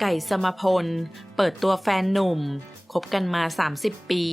ไก่สมพล เปิดตัวแฟนหนุ่ม คบกันมา 30 ปี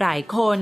หลายคน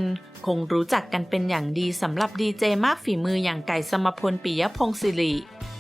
คงรู้จักกันเป็นอย่างดีสำหรับดีเจมากฝีมืออย่างไก่สมพลปิยพงศิริ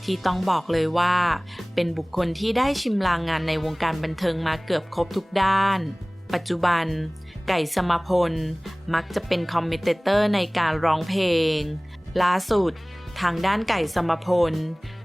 ที่ต้องบอกเลยว่า เป็นบุคคลที่ได้ชิมลางงานในวงการบันเทิงมาเกือบครบทุกด้าน ปัจจุบัน ไก่สมพล มักจะเป็นคอมเมนเตอร์ในการร้องเพลง ล่าสุด ทางด้านไก่สมพล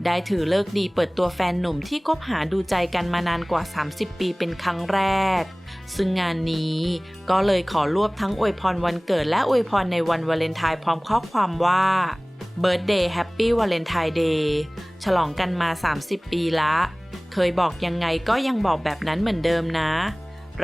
ได้ถือเลิกดีเปิดตัวแฟนหนุ่มที่คบหาดูใจกันมานานกว่า 30 ปีเป็นครั้งแรก ซึ่งงานนี้ก็เลยขอรวบทั้งอวยพรวันเกิดและอวยพรในวันวาเลนไทน์พร้อมข้อความว่า Birthday Happy Valentine Day ฉลองกันมา 30 ปีละ เคยบอกยังไงก็ยังบอกแบบนั้นเหมือนเดิมนะ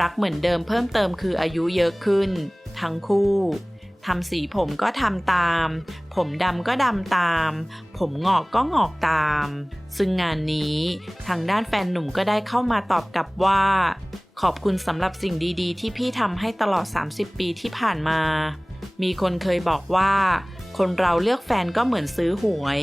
รักเหมือนเดิมเพิ่มเติมคืออายุเยอะขึ้น ทั้งคู่ทำสีผมก็ทำตาม ผมดำก็ดำตาม ผมงอกก็งอกตาม ซึ่งงานนี้ ทางด้านแฟนหนุ่มก็ได้เข้ามาตอบกลับว่า ขอบคุณสำหรับสิ่งดีๆ ที่พี่ทำให้ตลอด 30 ปีที่ผ่านมา มีคนเคยบอกว่า คนเราเลือกแฟนก็เหมือนซื้อหวย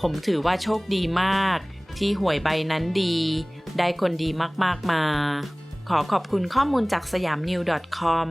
ผมถือว่าโชคดีมาก ที่หวยใบนั้นดี ได้คนดีมากๆมา ขอขอบคุณข้อมูลจากสยามนิว .com